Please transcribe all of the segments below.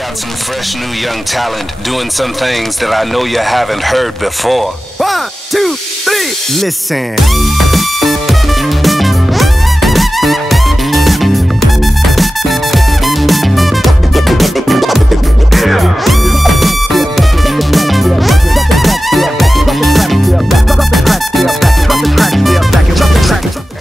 got some fresh new young talent doing some things that I know you haven't heard before. One, two, three, listen.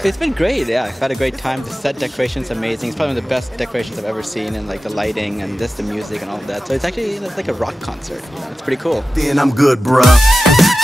It's been great, yeah. I've had a great time. The set decoration's amazing. It's probably one of the best decorations I've ever seen, and like the lighting and just the music and all that. So it's actually it's like a rock concert. You know, it's pretty cool. Then I'm good, bruh.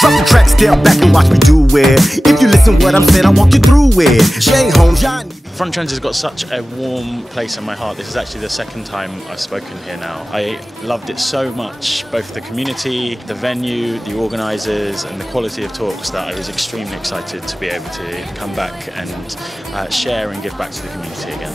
Drop the track, step back and watch me do it. If you listen what I'm saying, I walk you through it. Jay Holmes, Johnny. Front Trends has got such a warm place in my heart. This is actually the second time I've spoken here now. I loved it so much, both the community, the venue, the organisers, and the quality of talks that I was extremely excited to be able to come back and uh, share and give back to the community again.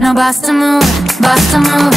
Now basta move, basta move,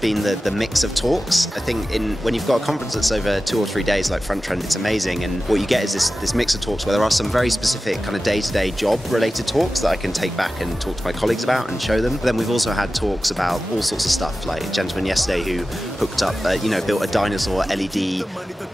Been the, the mix of talks. I think in when you've got a conference that's over two or three days like Front Trend, it's amazing. And what you get is this, this mix of talks where there are some very specific kind of day-to-day job related talks that I can take back and talk to my colleagues about and show them. But then we've also had talks about all sorts of stuff, like a gentleman yesterday who hooked up, uh, you know, built a dinosaur LED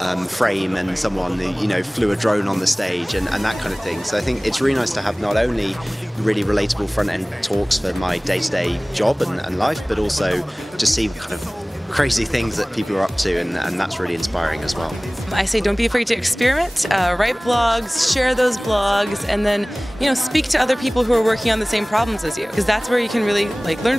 um, frame and someone who, you know, flew a drone on the stage and, and that kind of thing. So I think it's really nice to have not only really relatable front end talks for my day-to-day job and, and life, but also just see kind of crazy things that people are up to, and, and that's really inspiring as well. I say don't be afraid to experiment, uh, write blogs, share those blogs, and then you know speak to other people who are working on the same problems as you, because that's where you can really like learn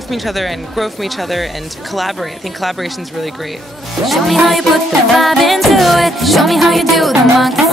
from each other and grow from each other and collaborate. I think collaboration is really great. Show me how you put the vibe into it. Show me how you do the monkey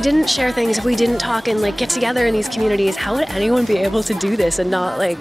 we didn't share things, if we didn't talk and like get together in these communities, how would anyone be able to do this and not like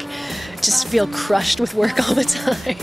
just feel crushed with work all the time?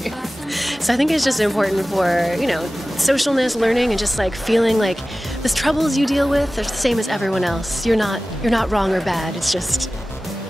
so I think it's just important for, you know, socialness, learning and just like feeling like the troubles you deal with are the same as everyone else. You're not you're not wrong or bad. It's just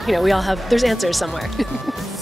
you know, we all have there's answers somewhere.